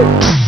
you.